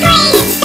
screen.